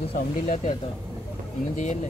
എന്ത് സൗണ്ട് ഇല്ലാത്ത കേട്ടോ. ഒന്നും ചെയ്യല്ലേ?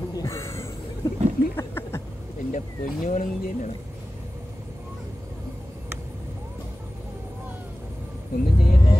എന്റെ പൊന്നോനൊന്നും ചെയ്യല്ലേ? ഒന്നും ചെയ്യല്ലേ?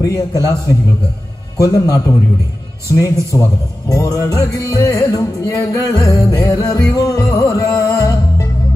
പ്രിയ കലാസ്നേഹികൾക്ക് കൊല്ലം നാട്ടുമൊഴിയുടെ സ്നേഹ സ്വാഗതം. പോറഴകില്ലേലും ഞങ്ങൾ നേരറിവുള്ളോരാ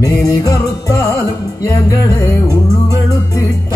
മേനി കറുത്താലും ഞങ്ങളെ ഉള്ളുവെളുത്തിട്ട.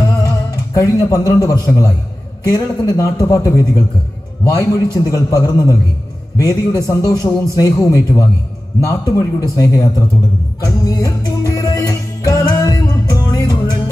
കഴിഞ്ഞ പന്ത്രണ്ട് വർഷങ്ങളായി കേരളത്തിന്റെ നാട്ടുപാട്ട് വേദികൾക്ക് വായ്മൊഴി ചിന്തകൾ പകർന്നു നൽകി വേദിയുടെ സന്തോഷവും സ്നേഹവും ഏറ്റുവാങ്ങി നാട്ടുമൊഴിയുടെ സ്നേഹയാത്ര തുടരുന്നു.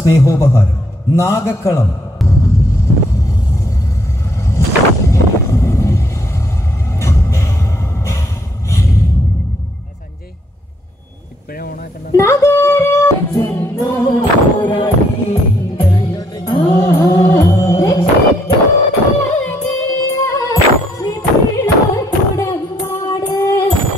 സ്നേഹോപഹാരം നാഗക്കളം.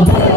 I'll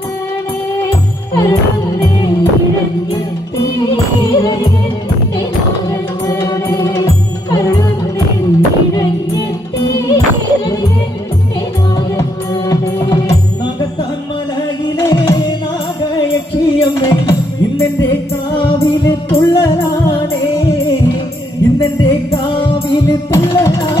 तेरे पल्ला